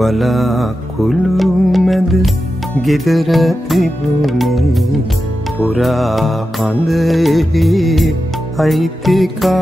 වලා කුළු මැද ගෙදර තිබුණේ. පුරා හඳ එහි අයිතිකාරී.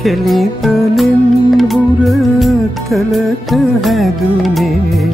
කෙලිතලින් හුරතලට හැදුනේ.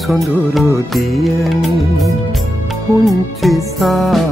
සොඳුරු දියනි පුංචිසාවී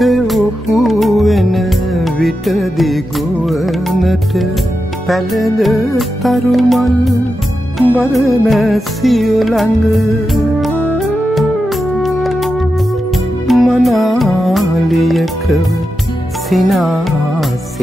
සාවී දිනක ඔහු වෙන විට දිගුවනට පැළඳ තරුමල් වරණ සියලඟ මනාලියකව සිනාසෙන්නට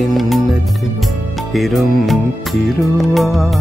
පිරුම් පිරුවා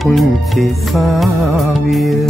පුංචි සාවිය.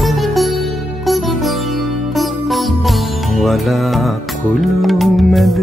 වලාකුළු මැද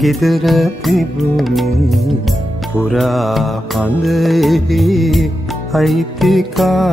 ගෙදර තිබුණේ. පුරා හඳෙහි අයිතිකාරී.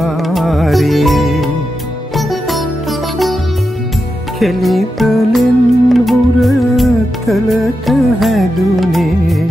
කෙලිතලෙන් හුරතලට හැදුනේ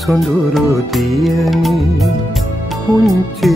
සොඳුරු දියනි පුංචි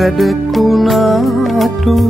සැඩකුණාටුව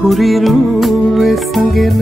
කුරිරුවෙසගෙන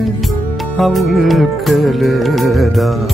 අවුල් කළදා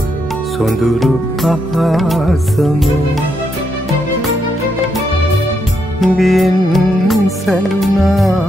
සොඳුරු අහසම. බියෙන් සැලුනා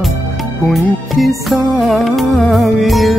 පුංචි සාවිය.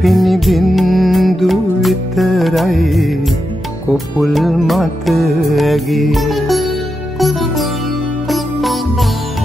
පිණිබින්දු විතරයි කොපුල් මත ඇගේ.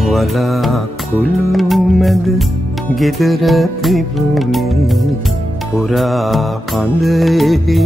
වලාකුළු මැද ගෙදර තිබුණේ. පුරා හඳෙහි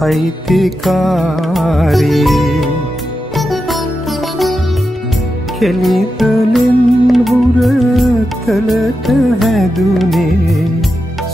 අයිතිකාරී. කෙලිතලෙන් හුරතලට හැදුනේ.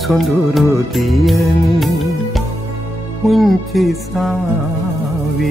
සොඳුරු දියනි උංචි සාවී